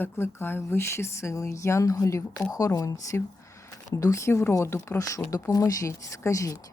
Закликаю вищі сили, янголів, охоронців, духів роду, прошу, допоможіть, скажіть,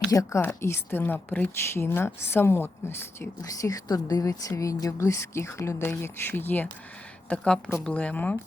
яка істинна причина самотності у всіх, хто дивиться відео, близьких людей, якщо є така проблема,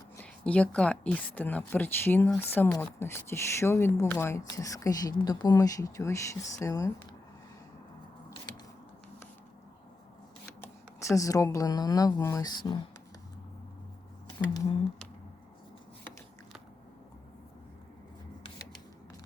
яка істинна причина самотності? Що відбувається? Скажіть, допоможіть вищі сили. Це зроблено навмисно.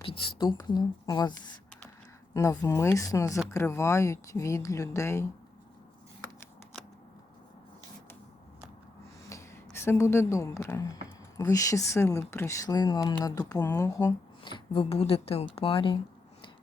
Підступно вас навмисно закривають від людей. Все буде добре. Вищі сили прийшли вам на допомогу. Ви будете у парі,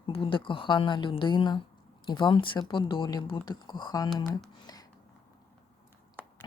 буде кохана людина, і вам це по долі бути коханими.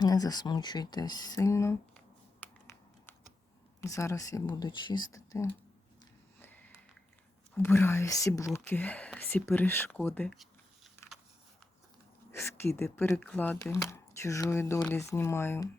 Не засмучуйтесь сильно. Зараз я буду чистити. Убираю всі блоки, всі перешкоди, скиди, переклади, чужої долі знімаю.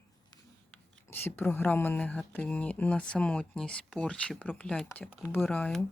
Всі програми негативні на самотність, порчі, прокляття убираю.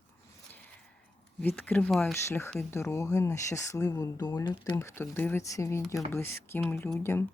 Відкриваю шляхи дороги на щасливу долю тим, хто дивиться відео, близьким людям.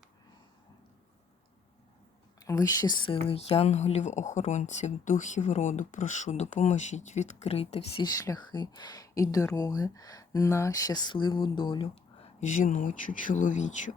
Вищі сили, янголів, охоронців, духів роду, прошу, допоможіть відкрити всі шляхи і дороги на щасливу долю, жіночу, чоловічу.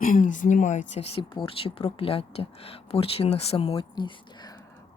Знімаються всі порчі, прокляття, порчі на самотність,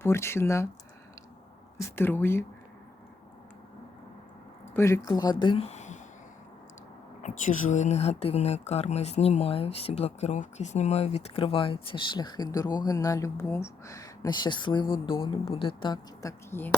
порчі на здоров'я, переклади чужої негативної карми знімаю, всі блокировки знімаю, відкриваються шляхи дороги на любов, на щасливу долю. Буде так і так є.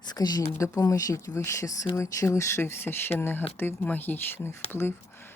Скажіть, допоможіть вищі сили, чи лишився ще негатив, магічний вплив,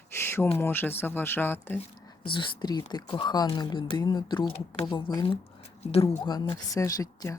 що може заважати зустріти кохану людину, другу половину, друга на все життя.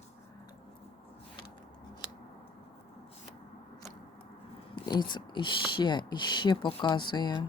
І ще, і ще показує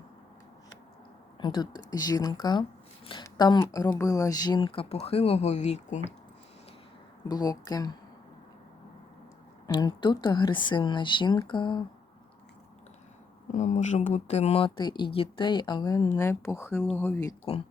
тут жінка. Там робила жінка похилого віку блоки. Тут агресивна жінка. Вона може бути мати і дітей, але не похилого віку.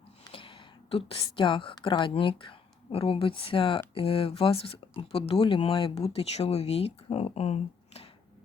Тут стяг, крадник робиться. Е, У вас по долі має бути чоловік,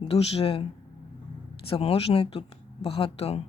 дуже заможний, тут багато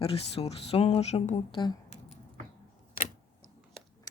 ресурсу може бути.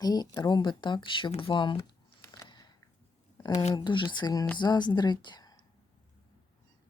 І робить так, щоб вам е, дуже сильно заздрить.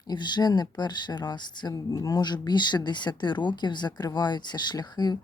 І вже не перший раз. Це може більше 10 років закриваються шляхи,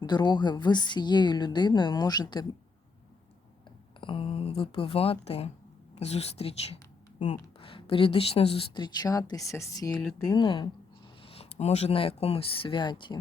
дороги. Ви з цією людиною можете випивати, зустріч, періодично зустрічатися з цією людиною, може на якомусь святі.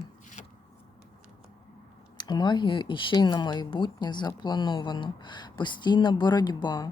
Магію і ще й на майбутнє заплановано. Постійна боротьба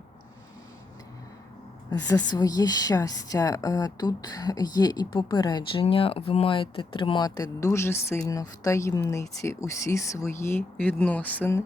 за своє щастя. Е, Тут є і попередження. Ви маєте тримати дуже сильно в таємниці усі свої відносини.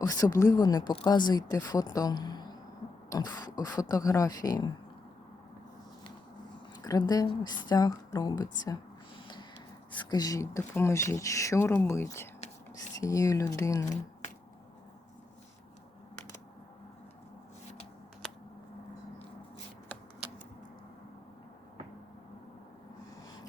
Особливо не показуйте фото, фотографії. Краде стяг робиться. Скажіть, допоможіть, що робить з цією людиною?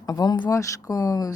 А вам важко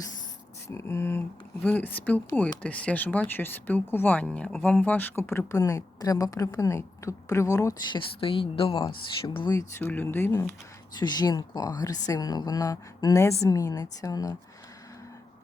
ви спілкуєтесь, я ж бачу спілкування. Вам важко припинити. Треба припинити. Тут приворот ще стоїть до вас, щоб ви цю людину, цю жінку агресивну, вона не зміниться. Вона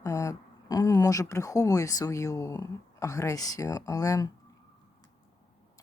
е, може приховує свою агресію, але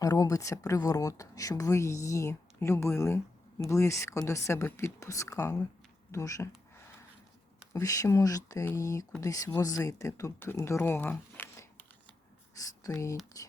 робиться приворот, щоб ви її любили, близько до себе підпускали. Дуже. Ви ще можете її кудись возити. Тут дорога стоїть.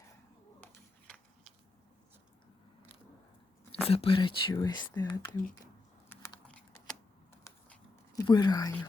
Заперечую весь негатив. Вбираю.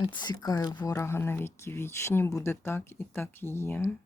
Відсікаю ворога на віки вічні. Буде так і так і є.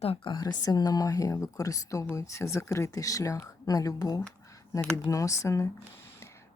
Так, агресивна магія використовується закритий шлях на любов, на відносини.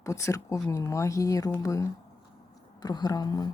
По церковній магії робить програми.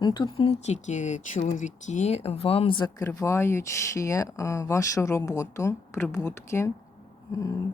Ну, тут не тільки чоловіки, вам закривають ще е, вашу роботу, прибутки,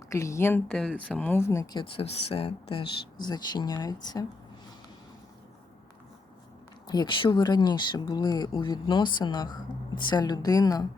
клієнти, замовники, це все теж зачиняється. Якщо ви раніше були у відносинах, ця людина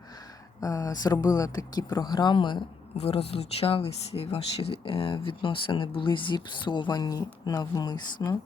е, зробила такі програми, ви розлучалися, і ваші е, відносини були зіпсовані навмисно,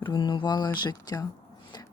руйнувала життя.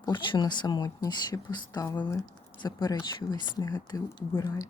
Порчу на самотність ще поставили. Заперечую весь негатив, убирай.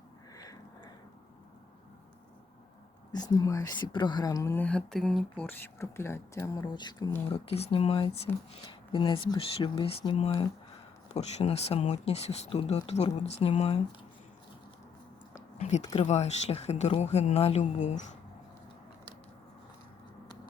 Знімаю всі програми, негативні порчі, прокляття, морочки, мороки знімаються. Вінець без шлюбі знімаю. Порчу на самотність, остуду, отворот знімаю. Відкриваю шляхи дороги на любов,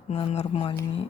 на нормальні,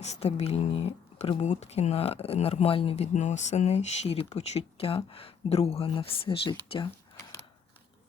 стабільні прибутки, на нормальні відносини, щирі почуття, друга на все життя.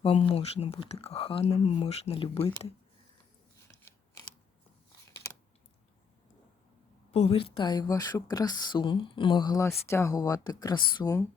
Вам можна бути коханим, можна любити. Повертаю вашу красу, могла стягувати красу.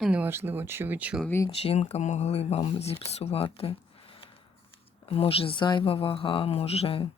І неважливо, чи ви чоловік, жінка могли вам зіпсувати. Може зайва вага, може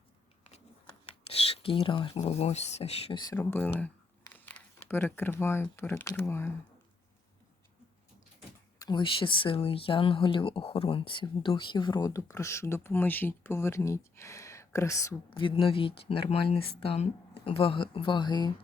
шкіра, волосся, щось робили. Перекриваю, перекриваю. Вищі сили, янголів, охоронців, духів роду, прошу, допоможіть, поверніть красу, відновіть нормальний стан ваги.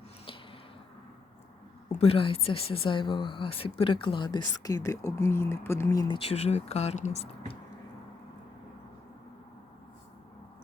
Убирається вся зайва вага, переклади, скиди, обміни, подміни, чужої кармості.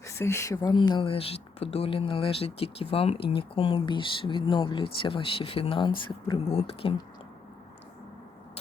Все, що вам належить по долі, належить тільки вам і нікому більше. Відновлюються ваші фінанси, прибутки,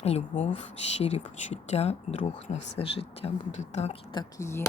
любов, щирі почуття, друг на все життя буде так і так і є.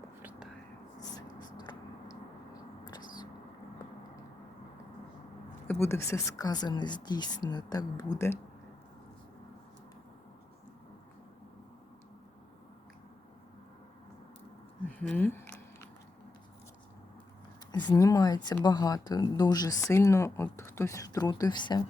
Повертаю силу, здоров'я, красу. Це буде все сказане, здійснено, так буде. Угу. Знімається багато, дуже сильно, от хтось втрутився.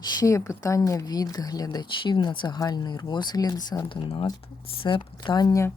Ще є питання від глядачів на загальний розгляд за донат. Це питання,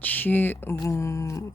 чи,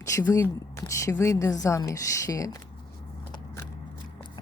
чи, ви, чи вийде заміж ще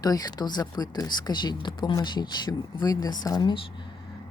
той, хто запитує. Скажіть, допоможіть, чи вийде заміж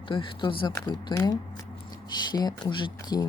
той, хто запитує ще у житті.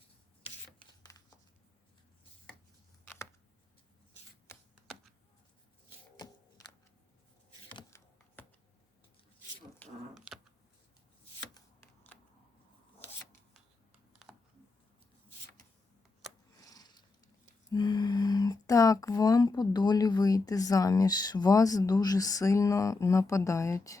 Так, вам по долі вийти заміж. Вас дуже сильно нападають.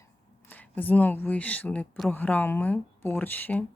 Знов вийшли програми порчі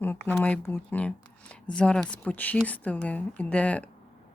от на майбутнє. Зараз почистили, іде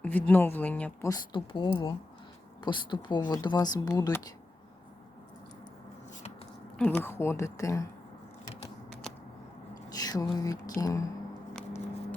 відновлення поступово. Поступово до вас будуть виходити чоловіки.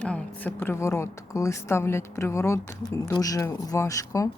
А, це приворот. Коли ставлять приворот, дуже важко.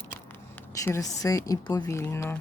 Через це і повільно.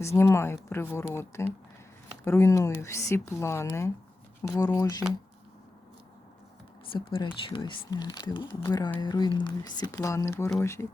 Знімаю привороти, руйную всі плани ворожі. Заперечуюсь ти убираю, руйную всі плани ворожі.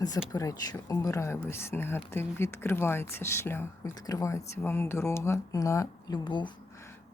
Заперечую, обираю весь негатив, відкривається шлях, відкривається вам дорога на любов,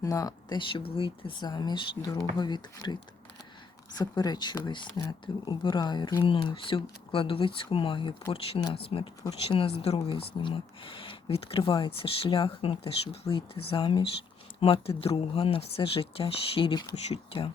на те, щоб вийти заміж, дорога відкрита. Заперечую весь негатив, убираю, руйную всю кладовицьку магію, порчі на смерть, порчі на здоров'я знімаю. Відкривається шлях на те, щоб вийти заміж, мати друга на все життя, щирі почуття.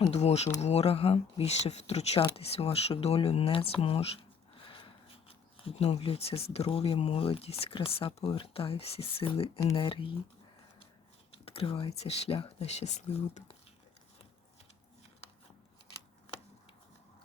Одвожу ворога, більше втручатись у вашу долю не зможе. Відновлюється здоров'я, молодість, краса повертає всі сили енергії. Відкривається шлях на щасливу.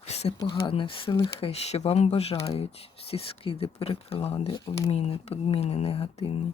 Все погане, все лихе, що вам бажають, всі скиди, переклади, обміни, подміни негативні.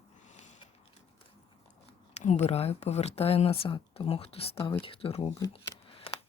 Убираю, повертаю назад, тому хто ставить, хто робить.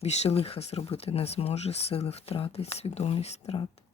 Більше лиха зробити не зможе, сили втратить, свідомість втратить.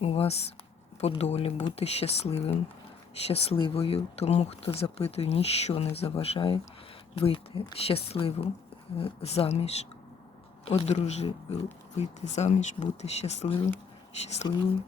У вас по долі бути щасливим, щасливою, тому хто запитує, ніщо не заважає вийти щасливо е, заміж, одружи, вийти заміж, бути щасливим, щасливою.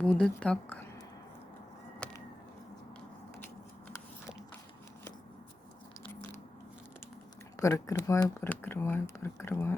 Буде так. Перекриваю, перекриваю, перекриваю.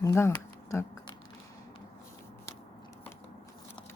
Да, так.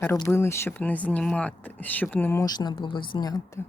Робили, щоб не знімати, щоб не можна було зняти.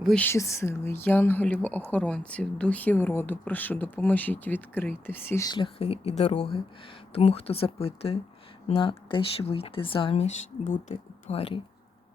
Вищі сили, янголів, охоронців, духів роду, прошу, допоможіть відкрити всі шляхи і дороги, тому хто запитує на те, що вийти заміж, бути у парі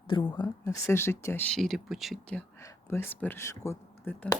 друга на все життя, щирі почуття, без перешкод. Так.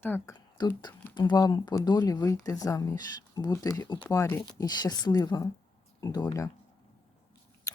Так, тут вам по долі вийти заміж, бути у парі і щаслива доля.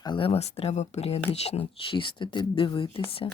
Але вас треба періодично чистити, дивитися,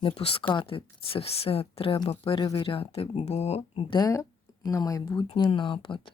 не пускати це все треба перевіряти, бо де на майбутнє напад.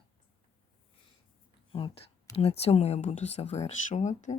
От. На цьому я буду завершувати.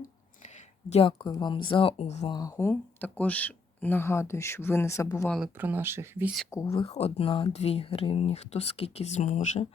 Дякую вам за увагу. Також нагадую, щоб ви не забували про наших військових: одна-дві гривні, хто скільки зможе.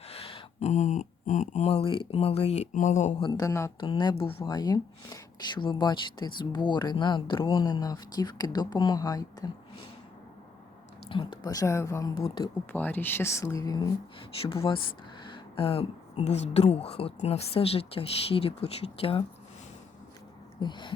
Мали, мали, малого донату не буває. Якщо ви бачите збори на дрони, на автівки, допомагайте. От, Бажаю вам бути у парі щасливими, щоб у вас е, був друг от, на все життя, щирі почуття,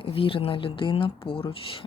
вірна людина поруч.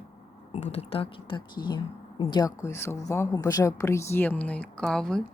Буде так і так і є. Дякую за увагу. Бажаю приємної кави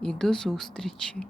і до зустрічі!